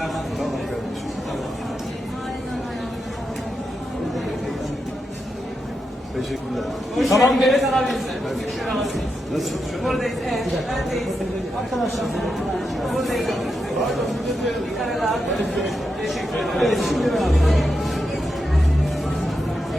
Tamam kardeşim. Teşekkürler. Tamam Deniz abi Nasıl? Buradayız, evet. Neredeyiz? Arkadaşlar. Buradayız. Karalar.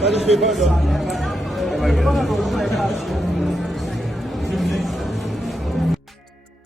Kardeş Bey pardon.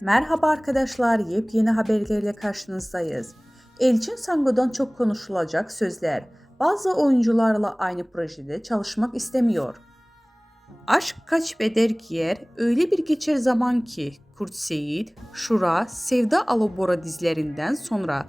Merhaba arkadaşlar, yepyeni haberlerle karşınızdayız. Elçin Sango'dan çok konuşulacak sözler. Bazı oyuncularla aynı projede çalışmak istemiyor. Aşk kaç beder giyer, öyle bir geçer zaman ki Kurt Seyit, Şura, Sevda Alobora dizilerinden sonra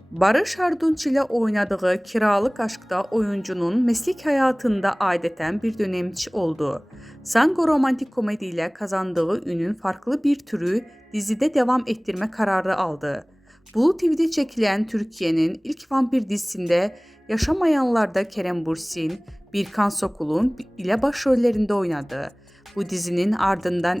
Barış Arduç ile oynadığı Kiralık Aşk'ta oyuncunun meslek hayatında adeten bir dönemçi oldu. Sango romantik komedi ile kazandığı ünün farklı bir türü dizide devam ettirme kararı aldı. Blue TV'de çekilen Türkiye'nin ilk vampir dizisinde Yaşamayanlarda Kerem Bursin, Birkan Sokul'un ile başrollerinde oynadı. Bu dizinin ardından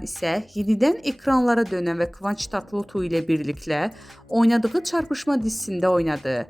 ise yeniden ekranlara dönen ve Kıvanç Tatlıtuğ ile birlikte oynadığı Çarpışma dizisinde oynadı.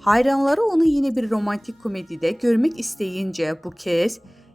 Hayranları onu yine bir romantik komedide görmek isteyince bu kez